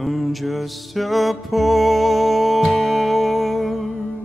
I'm just a poor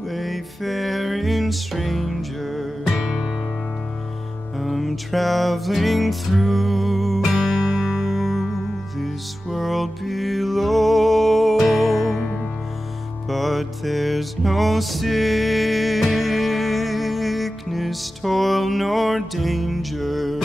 wayfaring stranger. I'm traveling through this world below, but there's no sickness, toil, nor danger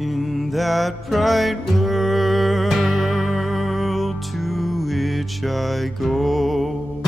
in that bright world. I go.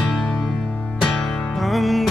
I'm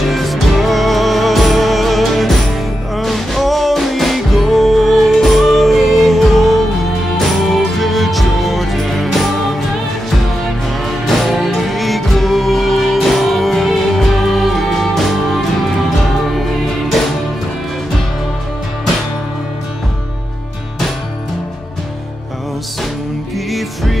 soon be free.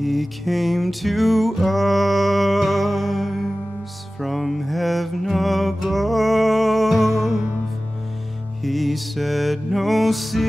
He came to us from heaven above. He said, No sickness,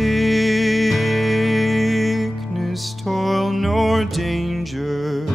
toil, nor danger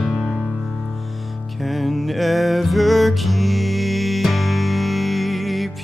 can ever keep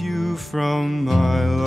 you from my love.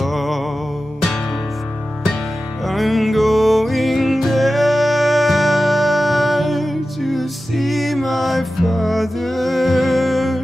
Father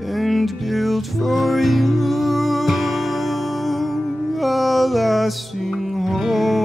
and build for you a lasting home.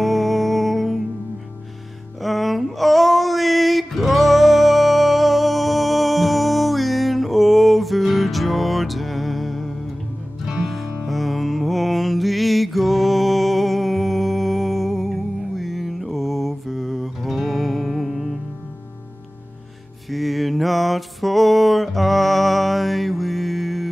Not, for